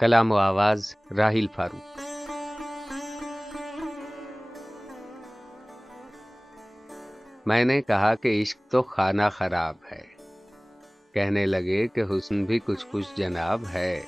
کلام و آواز راہیل فاروق۔ میں نے کہا کہ عشق تو خانہ خراب ہے۔ کہنے لگے کہ حسن بھی کچھ کچھ جناب ہے۔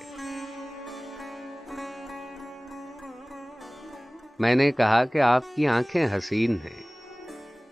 میں نے کہا کہ آپ کی آنکھیں حسین ہیں۔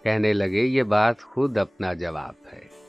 کہنے لگے یہ بات خود اپنا جواب ہے۔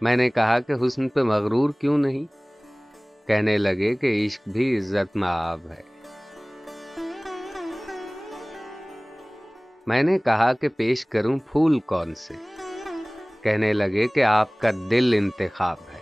میں نے کہا کہ حسن پہ مغرور کیوں نہیں؟ کہنے لگے کہ عشق بھی عزت میں ہے۔ میں نے کہا کہ پیش کروں پھول کون سے؟ کہنے لگے کہ آپ کا دل انتخاب ہے۔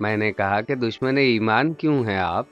میں نے کہا کہ دشمن ایمان کیوں ہے آپ؟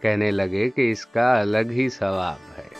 کہنے لگے کہ اس کا الگ ہی ثواب ہے۔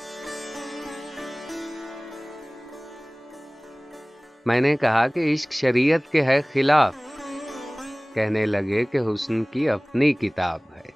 میں نے کہا کہ عشق شریعت کے ہے خلاف۔ کہنے لگے کہ حسن کی اپنی کتاب ہے۔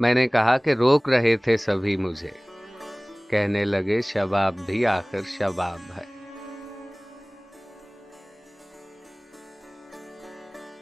میں نے کہا کہ روک رہے تھے سبھی مجھے۔ کہنے لگے، شباب بھی آخر شباب ہے۔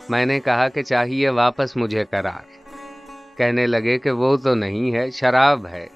میں نے کہا کہ چاہیے واپس مجھے قرار۔ کہنے لگے کہ وہ تو نہیں ہے، شراب ہے۔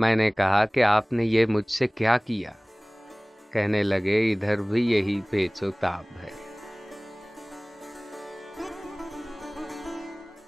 میں نے کہا کہ آپ نے یہ مجھ سے کیا کیا؟ کہنے لگے، ادھر بھی یہی پیچو تاب ہے۔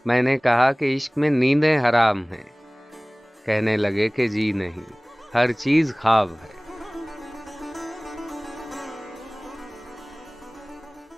میں نے کہا کہ عشق میں نیندیں حرام ہیں۔ کہنے لگے کہ جی نہیں، ہر چیز خواب ہے۔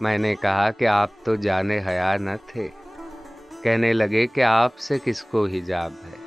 میں نے کہا کہ آپ تو جانے حیا نہ تھے۔ کہنے لگے کہ آپ سے کس کو حجاب ہے؟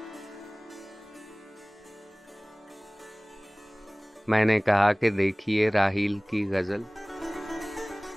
میں نے کہا کہ دیکھیے راہیل کی غزل۔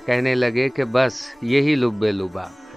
کہنے لگے کہ بس یہی لبے لباب۔